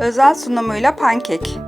Özel sunumuyla pankek.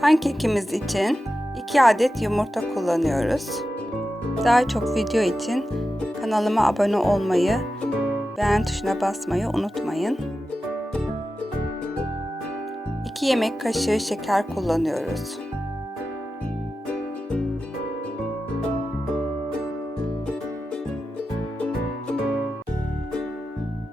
Pankekimiz için 2 adet yumurta kullanıyoruz. Daha çok video için kanalıma abone olmayı, beğen tuşuna basmayı unutmayın. 2 yemek kaşığı şeker kullanıyoruz.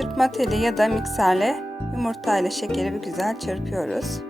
Çırpma teli ya da mikserle yumurta ile şekeri bir güzel çırpıyoruz.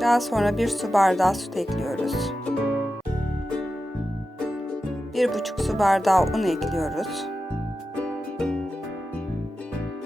Daha sonra bir su bardağı süt ekliyoruz. Bir buçuk su bardağı un ekliyoruz.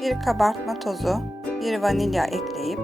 Bir kabartma tozu, bir vanilya ekleyip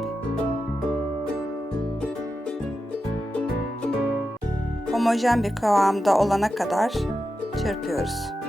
homojen bir kıvamda olana kadar çırpıyoruz.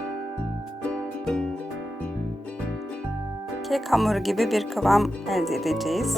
Kek hamuru gibi bir kıvam elde edeceğiz.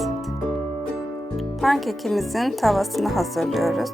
Pankekimizin tavasını hazırlıyoruz.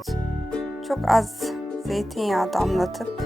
Çok az zeytinyağı damlatıp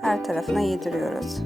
her tarafına yediriyoruz.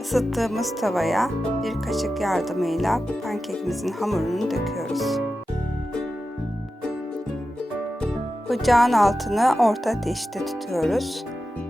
Isıttığımız tavaya bir kaşık yardımıyla pankekimizin hamurunu döküyoruz. Ocağın altını orta ateşte tutuyoruz.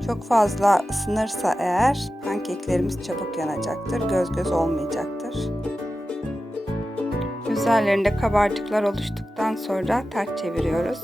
Çok fazla ısınırsa eğer pankeklerimiz çabuk yanacaktır, göz göz olmayacaktır. Üzerlerinde kabarcıklar oluştuktan sonra ters çeviriyoruz.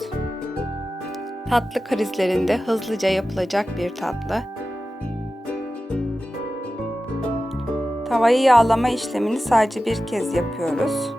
Tatlı krizlerinde hızlıca yapılacak bir tatlı. Tavayı yağlama işlemini sadece bir kez yapıyoruz.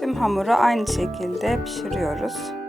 Tüm hamuru aynı şekilde pişiriyoruz.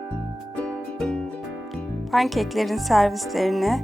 Pankeklerin servislerini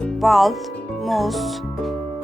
bal, muz,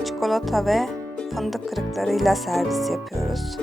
çikolata ve fındık kırıklarıyla servis yapıyoruz.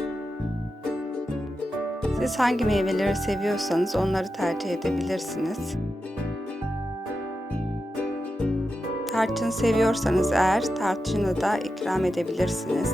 Siz hangi meyveleri seviyorsanız onları tercih edebilirsiniz. Tarçın seviyorsanız eğer tarçını da ikram edebilirsiniz.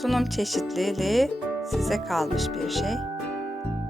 Sunum çeşitliliği size kalmış bir şey.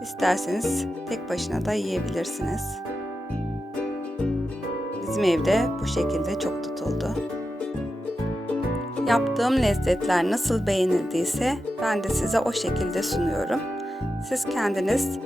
İsterseniz tek başına da yiyebilirsiniz. Bizim evde bu şekilde çok tutuldu. Yaptığım lezzetler nasıl beğenildiyse ben de size o şekilde sunuyorum. Siz kendiniz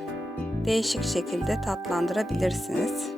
değişik şekilde tatlandırabilirsiniz.